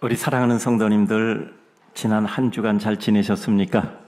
우리 사랑하는 성도님들 지난 한 주간 잘 지내셨습니까?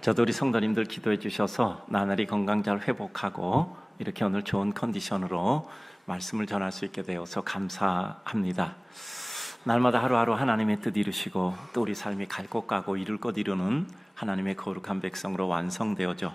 저도 우리 성도님들 기도해 주셔서 나날이 건강 잘 회복하고 이렇게 오늘 좋은 컨디션으로 말씀을 전할 수 있게 되어서 감사합니다. 날마다 하루하루 하나님의 뜻 이루시고 또 우리 삶이 갈 곳 가고 이룰 것 이루는 하나님의 거룩한 백성으로 완성되어져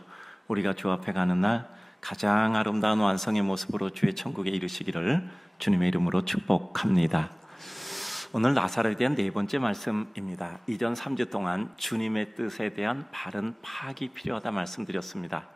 우리가 주 앞에 가는 날 가장 아름다운 완성의 모습으로 주의 천국에 이르시기를 주님의 이름으로 축복합니다. 오늘 나사로에 대한 네 번째 말씀입니다. 이전 3주 동안 주님의 뜻에 대한 바른 파악이 필요하다 말씀드렸습니다.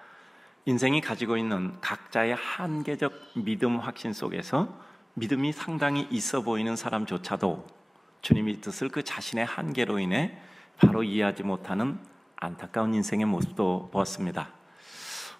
인생이 가지고 있는 각자의 한계적 믿음 확신 속에서 믿음이 상당히 있어 보이는 사람조차도 주님의 뜻을 그 자신의 한계로 인해 바로 이해하지 못하는 안타까운 인생의 모습도 보았습니다.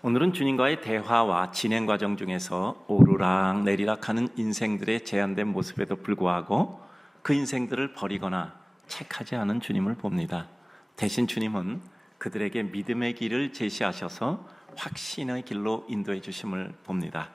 오늘은 주님과의 대화와 진행 과정 중에서 오르락 내리락하는 인생들의 제한된 모습에도 불구하고 그 인생들을 버리거나 책하지 않은 주님을 봅니다. 대신 주님은 그들에게 믿음의 길을 제시하셔서 확신의 길로 인도해 주심을 봅니다.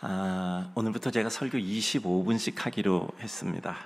아, 오늘부터 제가 설교 25분씩 하기로 했습니다.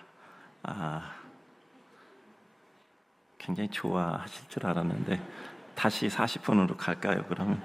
아, 굉장히 좋아하실 줄 알았는데 다시 40분으로 갈까요? 그러면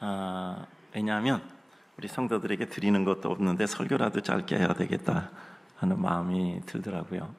아, 왜냐하면 우리 성도들에게 드리는 것도 없는데 설교라도 짧게 해야 되겠다 하는 마음이 들더라고요.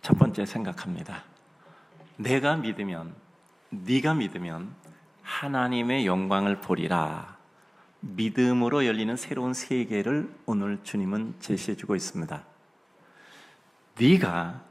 첫 번째 생각합니다. 내가 믿으면, 네가 믿으면 하나님의 영광을 보리라. 믿음으로 열리는 새로운 세계를 오늘 주님은 제시해 주고 있습니다. 네가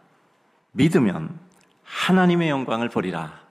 믿으면 하나님의 영광을 보리라.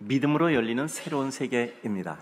믿음으로 열리는 새로운 세계입니다.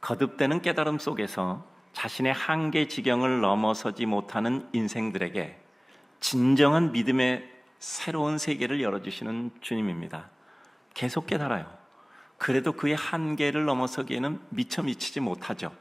거듭되는 깨달음 속에서 자신의 한계 지경을 넘어서지 못하는 인생들에게 진정한 믿음의 새로운 세계를 열어주시는 주님입니다. 계속 깨달아요. 그래도 그의 한계를 넘어서기에는 미처 미치지 못하죠.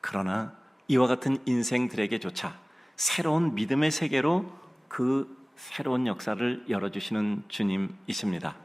그러나 이와 같은 인생들에게조차 새로운 믿음의 세계로 그 새로운 역사를 열어주시는 주님이십니다.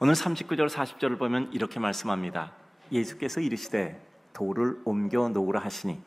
오늘 39절 40절을 보면 이렇게 말씀합니다. 예수께서 이르시되 돌을 옮겨 놓으라 하시니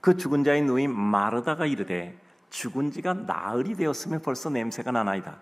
그 죽은 자의 누이 마르다가 이르되 죽은 지가 나흘이 되었으면 벌써 냄새가 나나이다.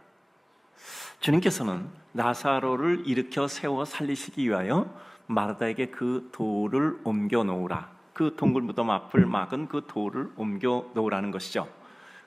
주님께서는 나사로를 일으켜 세워 살리시기 위하여 마르다에게 그 돌을 옮겨 놓으라. 그 동굴 무덤 앞을 막은 그 돌을 옮겨 놓으라는 것이죠.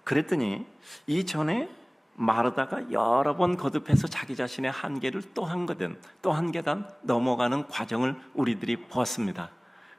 그랬더니 이전에 마르다가 여러 번 거듭해서 자기 자신의 한계를 또 한 거든 또 한 계단 넘어가는 과정을 우리들이 보았습니다.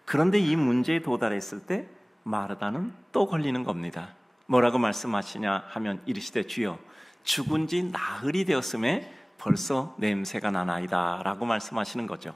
그런데 이 문제에 도달했을 때 마르다는 또 걸리는 겁니다. 뭐라고 말씀하시냐 하면 이르시되 주여 죽은 지 나흘이 되었음에 벌써 냄새가 나나이다 라고 말씀하시는 거죠.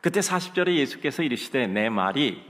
그때 40절에 예수께서 이르시되 내 말이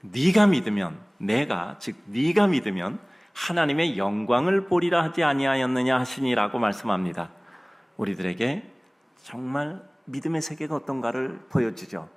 네가 믿으면 내가 즉 네가 믿으면 하나님의 영광을 보리라 하지 아니하였느냐 하시니라고 말씀합니다. 우리들에게 정말 믿음의 세계가 어떤가를 보여주죠.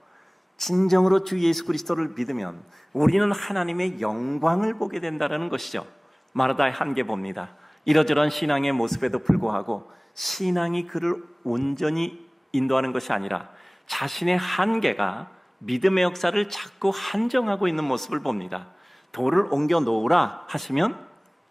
진정으로 주 예수 그리스도를 믿으면 우리는 하나님의 영광을 보게 된다는 것이죠. 마르다의 한계 봅니다. 이러저러한 신앙의 모습에도 불구하고 신앙이 그를 온전히 인도하는 것이 아니라 자신의 한계가 믿음의 역사를 자꾸 한정하고 있는 모습을 봅니다. 돌을 옮겨 놓으라 하시면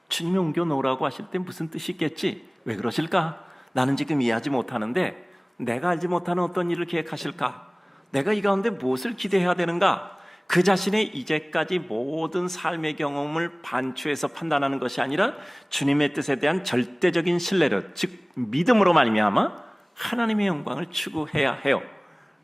주님이 옮겨 놓으라고 하실 때 무슨 뜻이 있겠지? 왜 그러실까? 나는 지금 이해하지 못하는데 내가 알지 못하는 어떤 일을 계획하실까? 내가 이 가운데 무엇을 기대해야 되는가? 그 자신의 이제까지 모든 삶의 경험을 반추해서 판단하는 것이 아니라 주님의 뜻에 대한 절대적인 신뢰를 즉 믿음으로 말미암아 하나님의 영광을 추구해야 해요.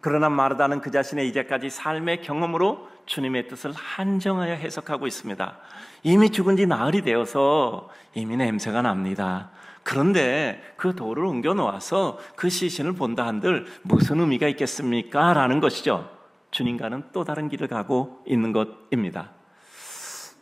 그러나 마르다는 그 자신의 이제까지 삶의 경험으로 주님의 뜻을 한정하여 해석하고 있습니다. 이미 죽은 지 나흘이 되어서 이미 냄새가 납니다. 그런데 그 돌을 옮겨 놓아서 그 시신을 본다 한들 무슨 의미가 있겠습니까? 라는 것이죠. 주님과는 또 다른 길을 가고 있는 것입니다.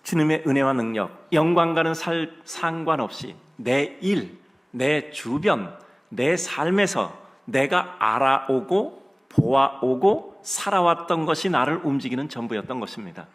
주님의 은혜와 능력, 영광과는 살, 상관없이 내 일, 내 주변, 내 삶에서 내가 알아오고 보아오고 살아왔던 것이 나를 움직이는 전부였던 것입니다.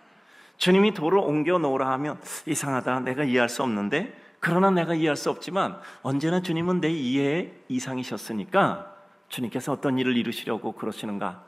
주님이 돌을 옮겨 놓으라 하면 이상하다. 내가 이해할 수 없는데 그러나 내가 이해할 수 없지만 언제나 주님은 내 이해 이상이셨으니까 주님께서 어떤 일을 이루시려고 그러시는가?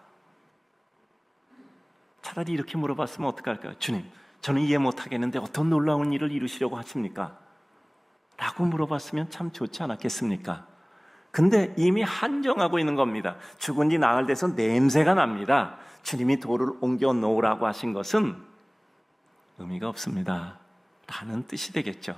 차라리 이렇게 물어봤으면 어떡할까요? 주님, 저는 이해 못 하겠는데 어떤 놀라운 일을 이루시려고 하십니까? 라고 물어봤으면 참 좋지 않았겠습니까? 근데 이미 한정하고 있는 겁니다. 죽은 지 나흘 돼서 냄새가 납니다. 주님이 돌을 옮겨 놓으라고 하신 것은 의미가 없습니다. 라는 뜻이 되겠죠.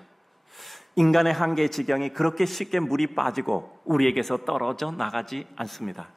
인간의 한계 지경이 그렇게 쉽게 물이 빠지고 우리에게서 떨어져 나가지 않습니다.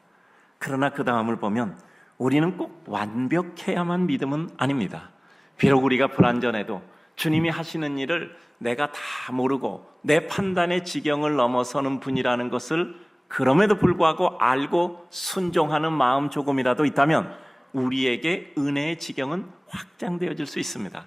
그러나 그 다음을 보면 우리는 꼭 완벽해야만 믿음은 아닙니다. 비록 우리가 불완전해도 주님이 하시는 일을 내가 다 모르고 내 판단의 지경을 넘어서는 분이라는 것을 그럼에도 불구하고 알고 순종하는 마음 조금이라도 있다면 우리에게 은혜의 지경은 확장되어질 수 있습니다.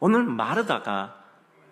오늘 마르다가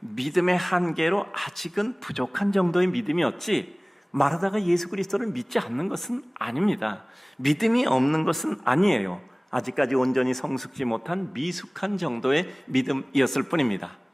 믿음의 한계로 아직은 부족한 정도의 믿음이었지 마르다가 예수 그리스도를 믿지 않는 것은 아닙니다. 믿음이 없는 것은 아니에요. 아직까지 온전히 성숙지 못한 미숙한 정도의 믿음이었을 뿐입니다.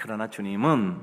그러나 주님은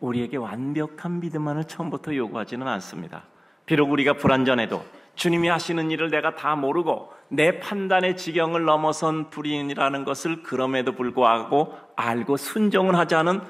우리에게 완벽한 믿음만을 처음부터 요구하지는 않습니다. 비록 우리가 불완전해도 주님이 하시는 일을 내가 다 모르고 내 판단의 지경을 넘어선 불인이라는 것을 그럼에도 불구하고 알고 순종을 않은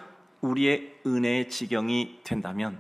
우리의 은혜의 지경이 된다면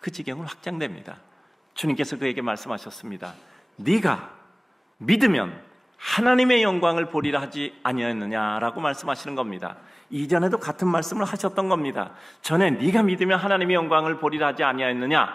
그 지경은 확장됩니다. 주님께서 그에게 말씀하셨습니다. 네가 믿으면 하나님의 영광을 보리라 하지 아니었느냐라고 말씀하시는 겁니다. 이전에도 같은 말씀을 하셨던 겁니다. 전에 네가 믿으면 하나님의 영광을 보리라 하지 아니었느냐?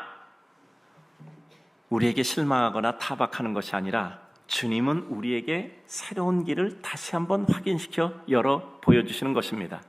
우리에게 실망하거나 타박하는 것이 아니라 주님은 우리에게 새로운 길을 다시 한번 확인시켜 열어 보여주시는 것입니다.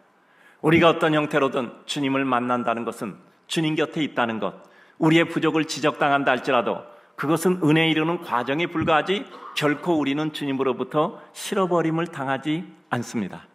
우리가 어떤 형태로든 주님을 만난다는 것은 주님 곁에 있다는 것, 우리의 부족을 지적당한다 할지라도 그것은 은혜 이루는 과정에 불과하지 결코 우리는 주님으로부터 실어버림을 당하지 않습니다.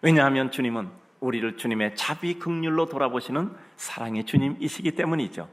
왜냐하면 주님은 우리를 주님의 자비 극률로 돌아보시는 사랑의 주님이시기 때문이죠.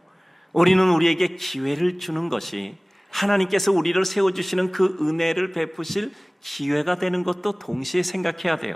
우리는 우리에게 기회를 주는 것이 하나님께서 우리를 세워 주시는 그 은혜를 베푸실 기회가 되는 것도 동시에 생각해야 돼요.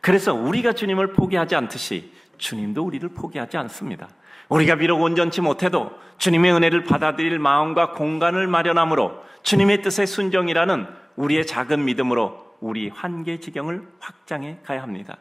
그래서 우리가 주님을 포기하지 않듯이 주님도 우리를 포기하지 않습니다. 우리가 비록 온전치 못해도 주님의 은혜를 받아들일 마음과 공간을 마련함으로 주님의 뜻의 순종이라는 우리의 작은 믿음으로 우리 한계 지경을 확장해 가야 합니다.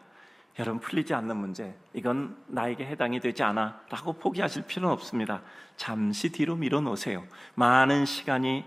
여러분 풀리지 않는 문제 이건 나에게 해당이 되지 않아 라고 포기하실 필요는 없습니다 잠시 뒤로 밀어놓으세요 많은 시간이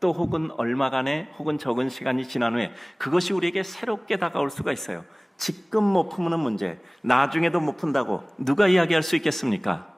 또 혹은 얼마간의 혹은 적은 시간이 지난 후에 그것이 우리에게 새롭게 다가올 수가 있어요 지금 못 푸는 문제 나중에도 못 푼다고 누가 이야기할 수 있겠습니까?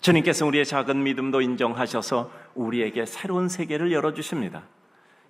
주님께서 우리의 작은 믿음도 인정하셔서 우리에게 새로운 세계를 열어주십니다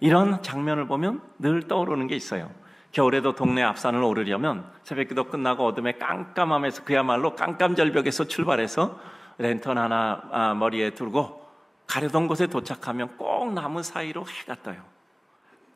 이런 장면을 보면 늘 떠오르는 게 있어요 겨울에도 동네 앞산을 오르려면 새벽기도 끝나고 어둠에 깜깜함에서 그야말로 깜깜절벽에서 출발해서 랜턴 하나 아, 머리에 들고 가려던 곳에 도착하면 꼭 나무 사이로 해가 떠요.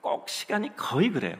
꼭 시간이 거의 그래요.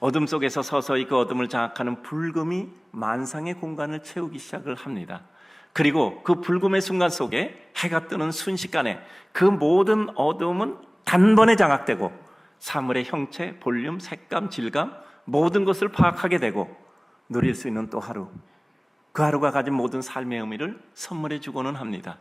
어둠 속에서 서서히 그 어둠을 장악하는 불금이 만상의 공간을 채우기 시작을 합니다. 그리고 그 불금의 순간 속에 해가 뜨는 순식간에 그 모든 어둠은 단번에 장악되고 사물의 형체, 볼륨, 색감, 질감 모든 것을 파악하게 되고 누릴 수 있는 또 하루. 그 하루가 가진 모든 삶의 의미를 선물해 주고는 합니다.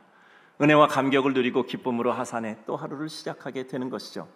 은혜와 감격을 누리고 기쁨으로 하산해 또 하루를 시작하게 되는 것이죠.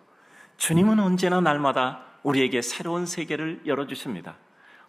주님은 언제나 날마다 우리에게 새로운 세계를 열어주십니다.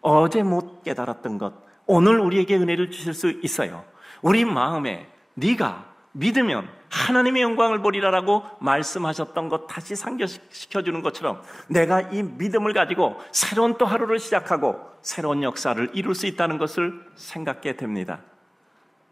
어제 못 깨달았던 것, 오늘 우리에게 은혜를 주실 수 있어요. 우리 마음에 네가 믿으면 하나님의 영광을 보리라라고 말씀하셨던 것 다시 상기시켜 주는 것처럼 내가 이 믿음을 가지고 새로운 또 하루를 시작하고 새로운 역사를 이룰 수 있다는 것을 생각게 됩니다.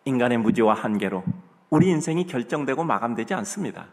인간의 무지와 한계로 우리 인생이 결정되고 마감되지 않습니다.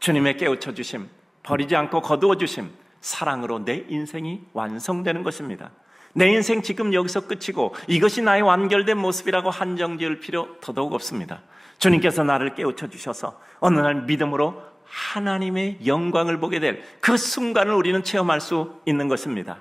주님의 깨우쳐 주심, 버리지 않고 거두어 주심, 사랑으로 내 인생이 완성되는 것입니다. 내 인생 지금 여기서 끝이고 이것이 나의 완결된 모습이라고 한정 지을 필요 더더욱 없습니다. 주님께서 나를 깨우쳐 주셔서 어느 날 믿음으로 하나님의 영광을 보게 될 그 순간을 우리는 체험할 수 있는 것입니다.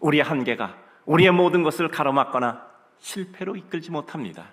우리의 한계가 우리의 모든 것을 가로막거나 실패로 이끌지 못합니다.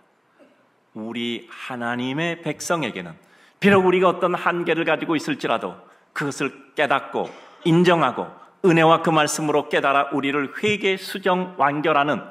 우리 하나님의 백성에게는 비록 우리가 어떤 한계를 가지고 있을지라도 그것을 깨닫고 인정하고 은혜와 그 말씀으로 깨달아 우리를 회개 수정 완결하는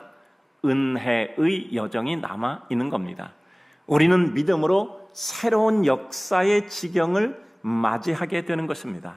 은혜의 여정이 남아 있는 겁니다. 우리는 믿음으로 새로운 역사의 지경을 맞이하게 되는 것입니다.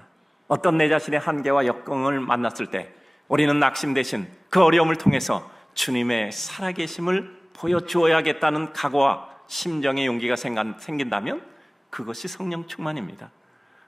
어떤 내 자신의 한계와 역경을 만났을 때 우리는 낙심되신 그 어려움을 통해서 주님의 살아계심을 보여주어야겠다는 각오와 심정의 용기가 생긴다면 그것이 성령 충만입니다.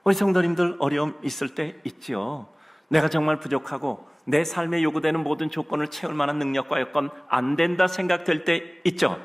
우리 성도님들 어려움 있을 때 있지요. 내가 정말 부족하고 내 삶에 요구되는 모든 조건을 채울 만한 능력과 여건 안 된다 생각될 때 있죠.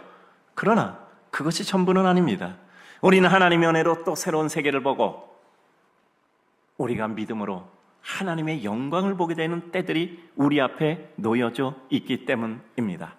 그러나 그것이 전부는 아닙니다. 우리는 하나님의 은혜로 또 새로운 세계를 보고 우리가 믿음으로 하나님의 영광을 보게 되는 때들이 우리 앞에 놓여져 있기 때문입니다.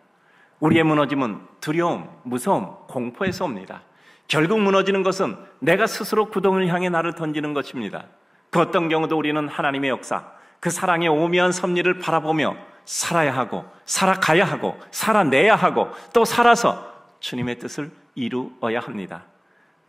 우리의 무너짐은 두려움, 무서움, 공포에서 옵니다. 결국 무너지는 것은 내가 스스로 구덩을 향해 나를 던지는 것입니다. 그 어떤 경우도 우리는 하나님의 역사, 그 사랑의 오묘한 섭리를 바라보며 살아야 하고, 살아가야 하고, 살아내야 하고, 또 살아서 주님의 뜻을 이루어야 합니다.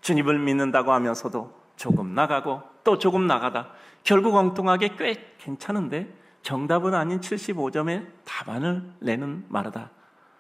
주님을 믿는다고 하면서도 조금 나가고 또 조금 나가다 결국 엉뚱하게 꽤 괜찮은데 정답은 아닌 75점에 답안을 내는 말하다.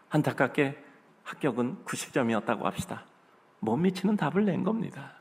안타깝게 합격은 90점이었다고 합시다. 못 미치는 답을 낸 겁니다.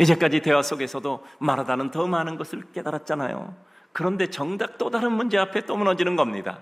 이제까지 대화 속에서도 말하다는 더 많은 것을 깨달았잖아요. 그런데 정작 또 다른 문제 앞에 또 무너지는 겁니다.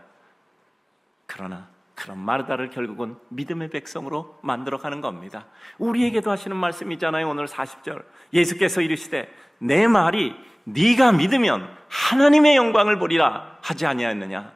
그러나 그런 마르다를 결국은 믿음의 백성으로 만들어 가는 겁니다. 우리에게도 하시는 말씀이잖아요. 오늘 40절 예수께서 이르시되 내 말이 네가 믿으면 하나님의 영광을 보리라 하지 아니하였느냐.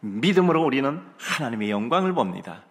믿음으로 우리는 하나님의 영광을 봅니다.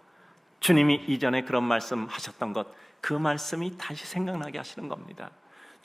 주님이 이전에 그런 말씀 하셨던 것, 그 말씀이 다시 생각나게 하시는 겁니다.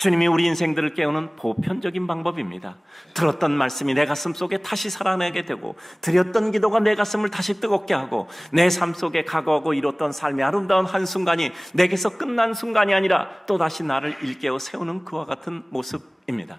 주님이 우리 인생들을 깨우는 보편적인 방법입니다. 들었던 말씀이 내 가슴 속에 다시 살아나게 되고, 드렸던 기도가 내 가슴을 다시 뜨겁게 하고, 내 삶 속에 각오하고 이뤘던 삶의 아름다운 한순간이 내게서 끝난 순간이 아니라 또다시 나를 일깨워 세우는 그와 같은 모습입니다.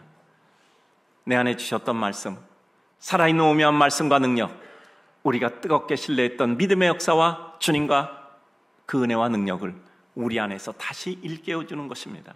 내 안에 주셨던 말씀, 살아있는 오묘한 말씀과 능력, 우리가 뜨겁게 신뢰했던 믿음의 역사와 주님과 그 은혜와 능력을 우리 안에서 다시 일깨워 주는 것입니다.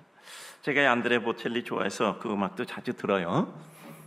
제가 안드레 보첼리 좋아해서 그 음악도 자주 들어요.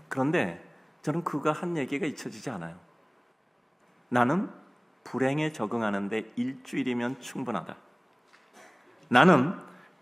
그런데 저는 그가 한 얘기가 잊혀지지 않아요. 나는 불행에 적응하는데 일주일이면 충분하다. 나는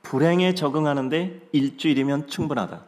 불행에 적응하는데 일주일이면 충분하다.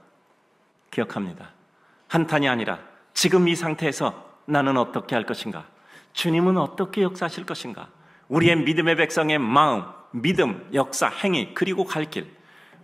기억합니다. 한탄이 아니라 지금 이 상태에서 나는 어떻게 할 것인가? 주님은 어떻게 역사하실 것인가? 우리의 믿음의 백성의 마음, 믿음, 역사, 행위, 그리고 갈 길.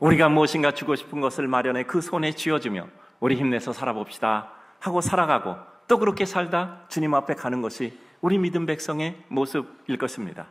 우리가 무엇인가 주고 싶은 것을 마련해 그 손에 쥐어주며 우리 힘내서 살아봅시다 하고 살아가고 또 그렇게 살다 주님 앞에 가는 것이 우리 믿음 백성의 모습일 것입니다.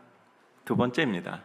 두 번째입니다.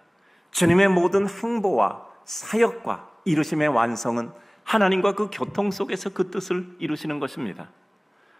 주님의 모든 행보와 사역과 이루심의 완성은 하나님과 그 교통 속에서 그 뜻을 이루시는 것입니다.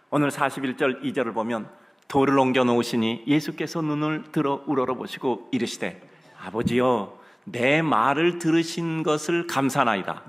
오늘 41절 2절을 보면 돌을 옮겨 놓으시니 예수께서 눈을 들어 우러러 보시고 이르시되 아버지여 내 말을 들으신 것을 감사나이다.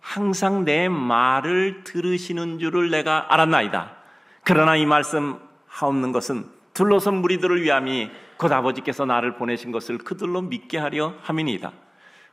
항상 내 말을 들으시는 줄을 내가 알았나이다. 그러나 이 말씀 하옵는 것은 둘러선 무리들을 위함이 곧 아버지께서 나를 보내신 것을 그들로 믿게 하려 함이니이다.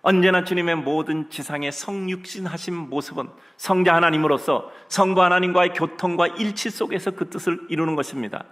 언제나 주님의 모든 지상의 성육신하신 모습은 성자 하나님으로서 성부 하나님과의 교통과 일치 속에서 그 뜻을 이루는 것입니다.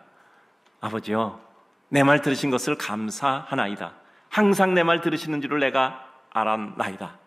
아버지요, 내 말 들으신 것을 감사하나이다. 항상 내 말 들으시는 줄을 내가 알았나이다.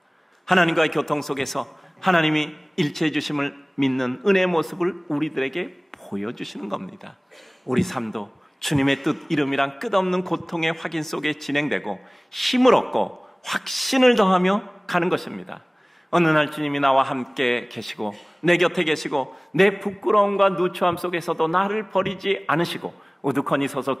하나님과의 교통 속에서 하나님이 일체해 주심을 믿는 은혜의 모습을 우리들에게 보여주시는 겁니다. 우리 삶도 주님의 뜻 이름이란 끝없는 고통의 확인 속에 진행되고 힘을 얻고 확신을 더하며 가는 것입니다. 어느 날 주님이 나와 함께 계시고 내 곁에 계시고 내 부끄러움과 누추함 속에서도 나를 버리지 않으시고 우두커니 서서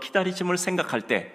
기다리심을 생각할 때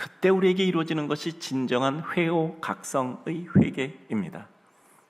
그때 우리에게 이루어지는 것이 진정한 회오각성의 회개입니다.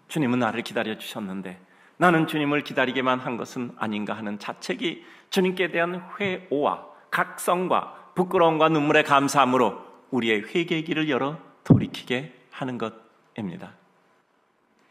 주님은 나를 기다려 주셨는데 나는 주님을 기다리게만 한 것은 아닌가 하는 자책이 주님께 대한 회오와 각성과 부끄러움과 눈물의 감사함으로 우리의 회개의 길을 열어 돌이키게 하는 것입니다.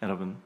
여러분,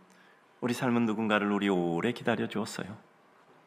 우리 삶은 누군가를 우리 오래 기다려 주었어요.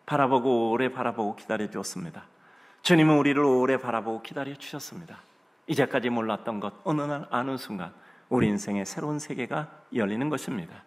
바라보고 오래 바라보고 기다려 주었습니다. 주님은 우리를 오래 바라보고 기다려 주셨습니다. 이제까지 몰랐던 것 어느 날 아는 순간 우리 인생의 새로운 세계가 열리는 것입니다.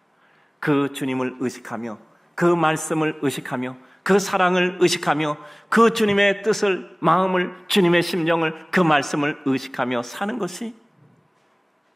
그 주님을 의식하며 그 말씀을 의식하며 그 사랑을 의식하며 그 주님의 뜻을 마음을 주님의 심령을 그 말씀을 의식하며 사는 것이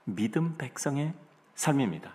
믿음 백성의 삶입니다.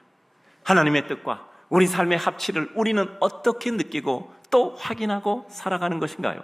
하나님의 뜻과 우리 삶의 합치를 우리는 어떻게 느끼고 또 확인하고 살아가는 것인가요?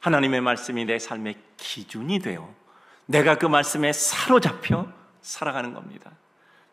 하나님의 말씀이 내 삶의 기준이 되어 내가 그 말씀에 사로잡혀 살아가는 겁니다.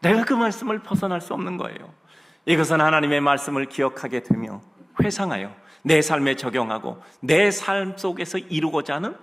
내가 그 말씀을 벗어날 수 없는 거예요. 이것은 하나님의 말씀을 기억하게 되며 회상하여 내 삶에 적용하고 내 삶 속에서 이루고자 하는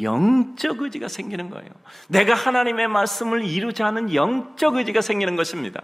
영적 의지가 생기는 거예요. 내가 하나님의 말씀을 이루자 하는 영적 의지가 생기는 것입니다.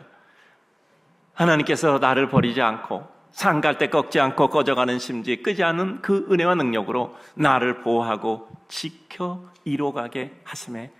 하나님께서 나를 버리지 않고 상갈 때 꺾지 않고 꺼져가는 심지 끄지 않은 그 은혜와 능력으로 나를 보호하고 지켜 이루어가게 하심에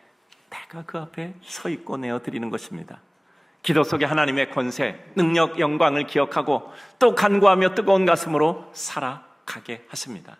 내가 그 앞에 서 있고 내어 드리는 것입니다. 기도 속에 하나님의 권세, 능력, 영광을 기억하고 또 간구하며 뜨거운 가슴으로 살아가게 하십니다.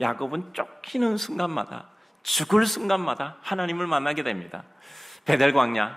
야곱은 쫓기는 순간마다 죽을 순간마다 하나님을 만나게 됩니다. 베델 광야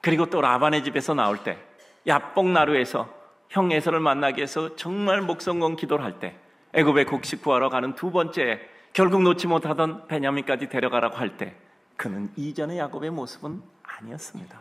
그리고 또 라반의 집에서 나올 때 야뽕 나루에서 형 에서를 만나기 위해서 정말 목성건 기도를 할 때 애굽의 곡식 구하러 가는 두 번째 결국 놓지 못하던 베냐민까지 데려가라고 할 때 그는 이전의 야곱의 모습은 아니었습니다.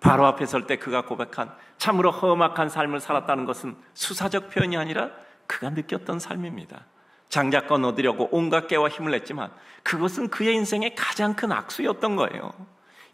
바로 앞에 설 때 그가 고백한 참으로 험악한 삶을 살았다는 것은 수사적 표현이 아니라 그가 느꼈던 삶입니다. 장자권 얻으려고 온갖 깨와 힘을 냈지만 그것은 그의 인생의 가장 큰 악수였던 거예요.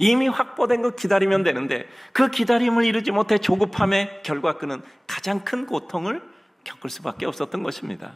이미 확보된 거 기다리면 되는데 그 기다림을 이루지 못해 조급함의 결과 그는 가장 큰 고통을 겪을 수밖에 없었던 것입니다.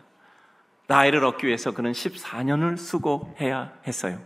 나이를 얻기 위해서 그는 14년을 수고해야 했어요.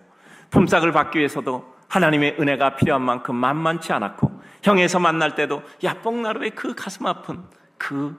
품삯을 받기 위해서도 하나님의 은혜가 필요한 만큼 만만치 않았고 형에서 만날 때도 야뽕나루의 그 가슴 아픈 그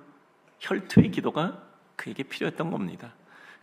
혈투의 기도가 그에게 필요했던 겁니다.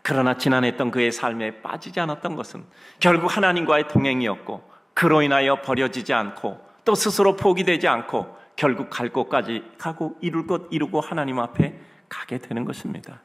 그러나 지난했던 그의 삶에 빠지지 않았던 것은 결국 하나님과의 동행이었고 그로 인하여 버려지지 않고 또 스스로 포기되지 않고 결국 갈 곳까지 가고 이룰 것 이루고 하나님 앞에 가게 되는 것입니다.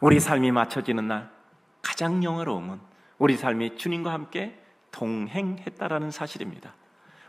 우리 삶이 맞춰지는 날 가장 영화로움은 우리 삶이 주님과 함께 동행했다라는 사실입니다.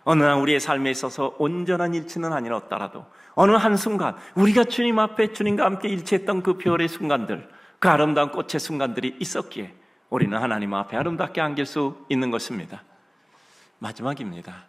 어느 날 우리의 삶에 있어서 온전한 일치는 아니었더라도 어느 한순간 우리가 주님 앞에 주님과 함께 일치했던 그 별의 순간들 그 아름다운 꽃의 순간들이 있었기에 우리는 하나님 앞에 아름답게 안길 수 있는 것입니다. 마지막입니다.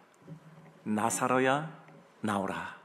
나사로야 나오라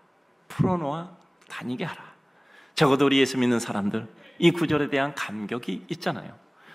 풀어놓아 다니게 하라. 적어도 우리 예수 믿는 사람들 이 구절에 대한 감격이 있잖아요.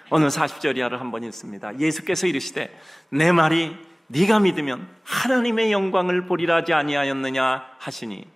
오늘 40절 이하를 한번 읽습니다. 예수께서 이르시되 내 말이 네가 믿으면 하나님의 영광을 보리라 하지 아니하였느냐 하시니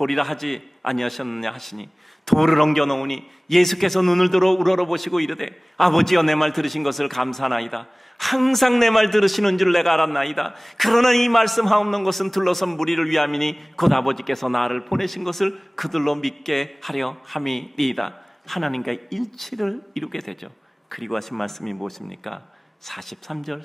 보리라 하지 아니하셨느냐 하시니 돌을 옮겨 놓으니 예수께서 눈을 들어 우러러보시고 이르되 아버지여 내 말 들으신 것을 감사나이다. 항상 내 말 들으시는 줄 내가 알았나이다. 그러나 이 말씀하옵는 것은 둘러선 무리를 위함이니 곧 아버지께서 나를 보내신 것을 그들로 믿게 하려 함이니이다. 하나님과 일치를 이루게 되죠. 그리고 하신 말씀이 무엇입니까? 43절,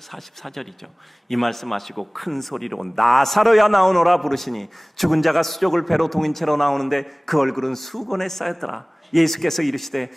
44절이죠. 이 말씀하시고 큰 소리로 나사로야 나오노라 부르시니 죽은 자가 수족을 배로 동인 채로 나오는데 그 얼굴은 수건에 쌓였더라. 예수께서 이르시되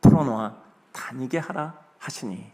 풀어놓아 다니게 하라 하시니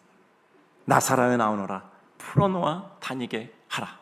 나사로야 나오노라 풀어놓아 다니게 하라.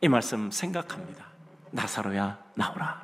이 말씀 생각합니다. 나사로야 나오라.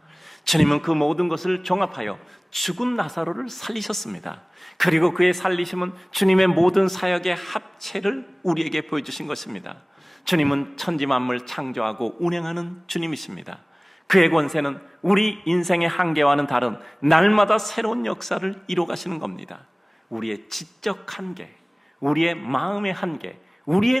주님은 그 모든 것을 종합하여 죽은 나사로를 살리셨습니다. 그리고 그의 살리심은 주님의 모든 사역의 합체를 우리에게 보여주신 것입니다. 주님은 천지 만물 창조하고 운행하는 주님이십니다. 그의 권세는 우리 인생의 한계와는 다른 날마다 새로운 역사를 이뤄 가시는 겁니다. 우리의 지적 한계, 우리의 마음의 한계, 우리의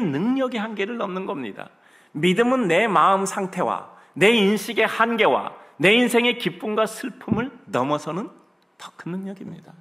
능력의 한계를 넘는 겁니다. 믿음은 내 마음 상태와 내 인식의 한계와 내 인생의 기쁨과 슬픔을 넘어서는 더 큰 능력입니다.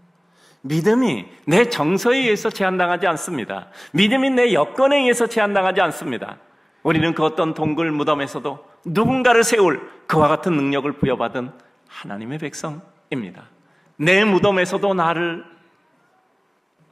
믿음이 내 정서에 의해서 제한당하지 않습니다. 믿음이 내 여건에 의해서 제한당하지 않습니다. 우리는 그 어떤 동굴 무덤에서도 누군가를 세울 그와 같은 능력을 부여받은 하나님의 백성입니다. 내 무덤에서도 나를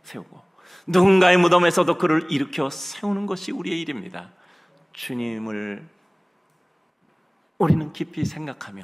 세우고 누군가의 무덤에서도 그를 일으켜 세우는 것이 우리의 일입니다. 주님을 우리는 깊이 생각하며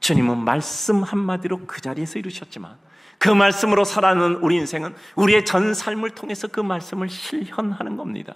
주님은 말씀 한마디로 그 자리에서 이루셨지만 그 말씀으로 살아가는 우리 인생은 우리의 전 삶을 통해서 그 말씀을 실현하는 겁니다.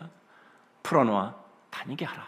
풀어놓아 다니게 하라.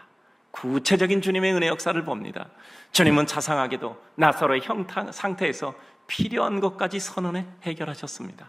구체적인 주님의 은혜 역사를 봅니다. 주님은 자상하게도 나사로의 형타 상태에서 필요한 것까지 선언해 해결하셨습니다.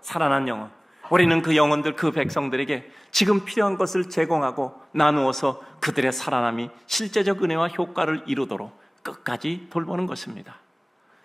살아난 영혼. 우리는 그 영혼들, 그 백성들에게 지금 필요한 것을 제공하고 나누어서 그들의 살아남이 실제적 은혜와 효과를 이루도록 끝까지 돌보는 것입니다.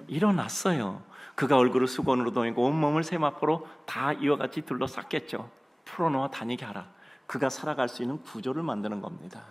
일어났어요. 그가 얼굴을 수건으로 동이고 온몸을 세마포로 다 이와 같이 둘러쌌겠죠. 풀어놓아 다니게 하라. 그가 살아갈 수 있는 구조를 만드는 겁니다.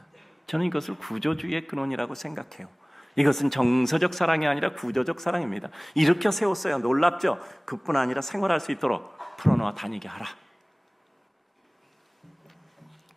저는 이것을 구조주의의 근원이라고 생각해요. 이것은 정서적 사랑이 아니라 구조적 사랑입니다. 일으켜 세웠어요. 놀랍죠? 그뿐 아니라 생활할 수 있도록 풀어놓아 다니게 하라.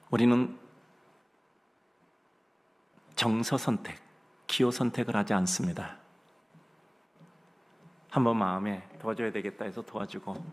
우리는 정서 선택, 기호 선택을 하지 않습니다. 한번 마음에 도와줘야 되겠다 해서 도와주고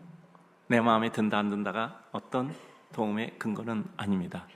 내 마음에 든다 안 든다가 어떤 도움의 근거는 아닙니다.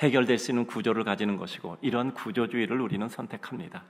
해결될 수 있는 구조를 가지는 것이고 이런 구조주의를 우리는 선택합니다.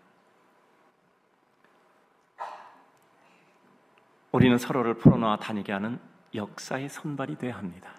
우리는 서로를 풀어놓아 다니게 하는 역사의 선발이 되어야 합니다.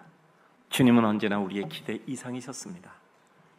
주님은 언제나 우리의 기대 이상이셨습니다.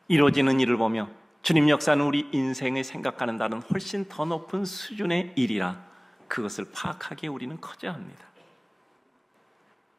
이루어지는 일을 보며 주님 역사는 우리 인생의 생각하는 다른 훨씬 더 높은 수준의 일이라 그것을 파악하기에 우리는 커져야 합니다.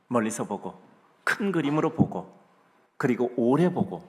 멀리서 보고 큰 그림으로 보고 그리고 오래 보고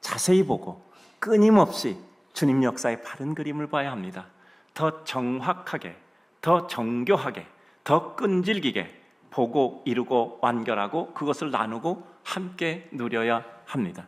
자세히 보고 끊임없이 주님 역사의 바른 그림을 봐야 합니다. 더 정확하게, 더 정교하게, 더 끈질기게 보고 이루고 완결하고 그것을 나누고 함께 누려야 합니다.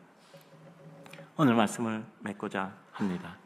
오늘 말씀을 맺고자 합니다.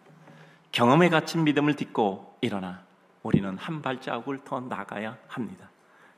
경험에 갇힌 믿음을 딛고 일어나 우리는 한 발자국을 더 나가야 합니다.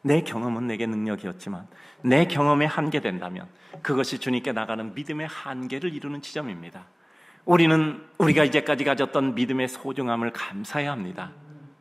내 경험은 내게 능력이었지만 내 경험에 한계된다면 그것이 주님께 나가는 믿음의 한계를 이루는 지점입니다. 우리는 우리가 이제까지 가졌던 믿음의 소중함을 감사해야 합니다.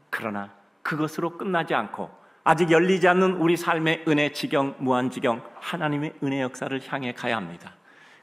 그러나 그것으로 끝나지 않고 아직 열리지 않는 우리 삶의 은혜 지경, 무한 지경, 하나님의 은혜 역사를 향해 가야 합니다.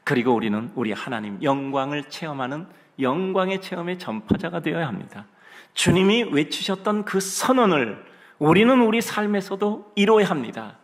그리고 우리는 우리 하나님 영광을 체험하는 영광의 체험의 전파자가 되어야 합니다. 주님이 외치셨던 그 선언을 우리는 우리 삶에서도 이루어야 합니다.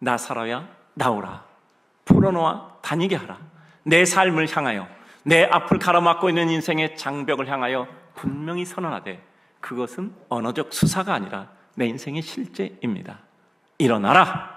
나사로야 나오라 풀어놓아 다니게 하라 내 삶을 향하여 내 앞을 가로막고 있는 인생의 장벽을 향하여 분명히 선언하되 그것은 언어적 수사가 아니라 내 인생의 실제입니다. 일어나라.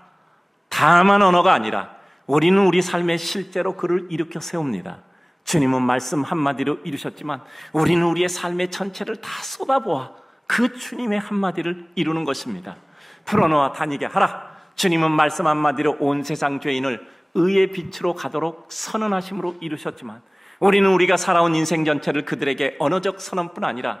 다만 언어가 아니라 우리는 우리 삶에 실제로 그를 일으켜 세웁니다. 주님은 말씀 한마디로 이루셨지만 우리는 우리의 삶의 전체를 다 쏟아보아 그 주님의 한마디를 이루는 것입니다. 풀어놓아 다니게 하라. 주님은 말씀 한마디로 온 세상 죄인을 의의 빛으로 가도록 선언하심으로 이루셨지만 우리는 우리가 살아온 인생 전체를 그들에게 언어적 선언뿐 아니라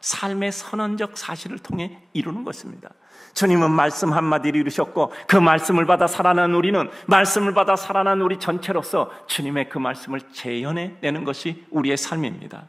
삶의 선언적 사실을 통해 이루는 것입니다. 주님은 말씀 한마디를 이루셨고 그 말씀을 받아 살아난 우리는 말씀을 받아 살아난 우리 전체로서 주님의 그 말씀을 재현해 내는 것이 우리의 삶입니다.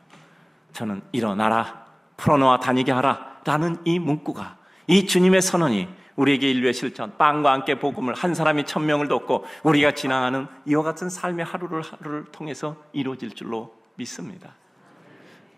저는 일어나라, 풀어놓아 다니게 하라 라는 이 문구가 이 주님의 선언이 우리에게 인류의 실천, 빵과 함께 복음을 한 사람이 천명을 돕고 우리가 지나가는 이와 같은 삶의 하루를 하루를 통해서 이루어질 줄로 믿습니다.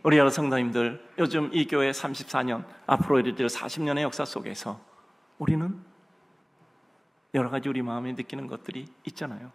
우리 여러 성도님들, 요즘 이 교회 34년, 앞으로 이르질 40년의 역사 속에서 우리는 여러 가지 우리 마음에 느끼는 것들이 있잖아요.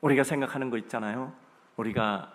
우리가 생각하는 거 있잖아요. 우리가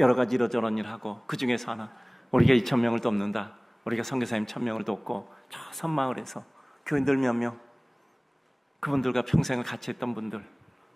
여러 가지 이러저런 일 하고 그 중에서 하나, 우리가 2천 명을 돕는다. 우리가 선교사님 천 명을 돕고 저 섬마을에서 교인들 몇 명, 그분들과 평생을 같이 했던 분들,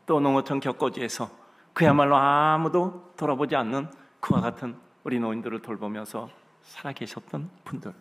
또 농어촌 격거지에서 그야말로 아무도 돌아보지 않는 그와 같은 우리 노인들을 돌보면서 살아계셨던 분들,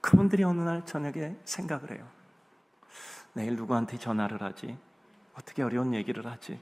그분들이 어느 날 저녁에 생각을 해요. 내일 누구한테 전화를 하지? 어떻게 어려운 얘기를 하지?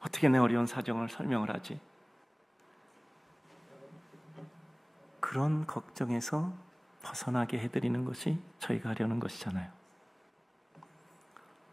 어떻게 내 어려운 사정을 설명을 하지? 그런 걱정에서 벗어나게 해드리는 것이 저희가 하려는 것이잖아요.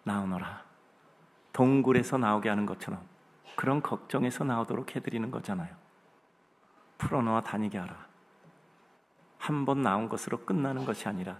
나오너라. 동굴에서 나오게 하는 것처럼 그런 걱정에서 나오도록 해드리는 거잖아요. 풀어놓아 다니게 하라. 한 번 나온 것으로 끝나는 것이 아니라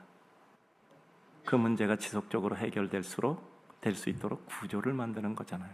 그 문제가 지속적으로 해결될수록 될 수 있도록 구조를 만드는 거잖아요.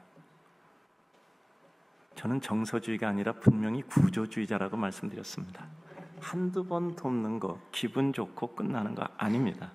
저는 정서주의가 아니라 분명히 구조주의자라고 말씀드렸습니다. 한두 번 돕는 거 기분 좋고 끝나는 거 아닙니다.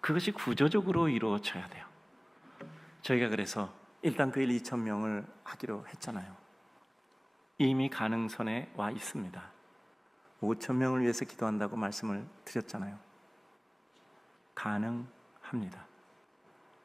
그것이 구조적으로 이루어져야 돼요. 저희가 그래서 일단 그 일 2천 명을 하기로 했잖아요. 이미 가능선에 와 있습니다. 5천 명을 위해서 기도한다고 말씀을 드렸잖아요. 가능합니다.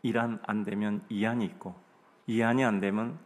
일안 안 되면 이안이 있고 이안이 안 되면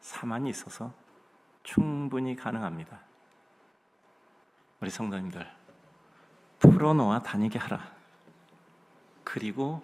사만이 있어서 충분히 가능합니다. 우리 성도님들 풀어놓아 다니게 하라. 그리고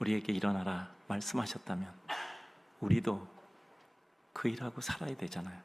우리에게 일어나라 말씀하셨다면 우리도 그 일하고 살아야 되잖아요.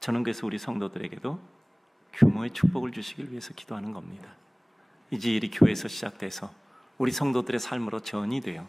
저는 그래서 우리 성도들에게도 규모의 축복을 주시길 위해서 기도하는 겁니다. 이제 일이 교회에서 시작돼서 우리 성도들의 삶으로 전이 되어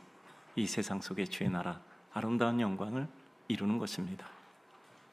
이 세상 속에 주의 나라 아름다운 영광을 이루는 것입니다.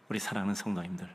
우리 사랑하는 성도님들,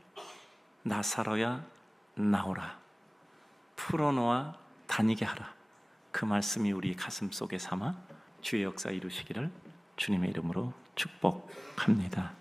나사로야 나오라, 풀어놓아 다니게 하라. 그 말씀이 우리 가슴 속에 삼아 주의 역사 이루시기를 주님의 이름으로 축복합니다.